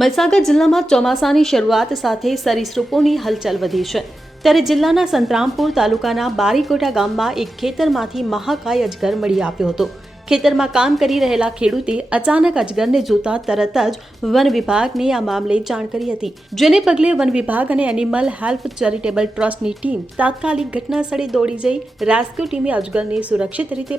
મહીસાગર જિલ્લામાં ચોમાસાની શરૂઆત સાથે સરીસૃપોની હલચલ વધી છે. ત્યારે જિલ્લાના સંતરામપુર તાલુકાના બારીકોટા ગામમાં એક ખેતરમાંથી મહાકાય અજગર મળી આવ્યો હતો. ખેતરમાં કામ કરી રહેલા ખેડૂતે અચાનક અજગરને જોતા તરત જ વન વિભાગને આ મામલે જાણ કરી હતી. જેને પગલે વન વિભાગ અને એનિમલ હેલ્પ ચેરિટેબલ ટ્રસ્ટની ટીમ તાત્કાલિક ઘટનાસ્થળે દોડી જઈ રેસ્ક્યુ ટીમે અજગરને સુરક્ષિત રીતે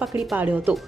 પકડી પાડ્યો હતો.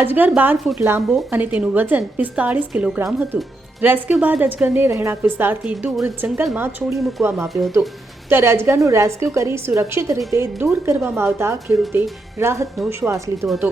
અજગર બાર ફૂટ લાંબો અને તેનું વજન પિસ્તાળીસ કિલોગ્રામ હતું. રેસ્ક્યુ બાદ અજગરને રહેણાંક વિસ્તારથી દૂર જંગલમાં છોડી મૂકવામાં આવ્યો હતો. ત્યારે અજગરનું રેસ્ક્યુ કરી સુરક્ષિત રીતે દૂર કરવામાં આવતા ખેડૂતે રાહતનો શ્વાસ લીધો હતો.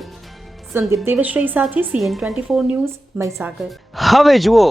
સંદીપ દેવશ્રી સાથે CN twenty four news Mahisagar. હવે જુઓ,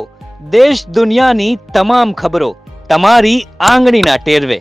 દેશ દુનિયાની તમામ ખબરો તમારી આંગળીના ટેરવે.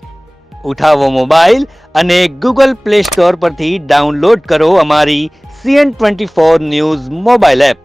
ઉઠાવો મોબાઈલ અને ગૂગલ પ્લે સ્ટોર પરથી ડાઉનલોડ કરો અમારી CN twenty four news mobile app.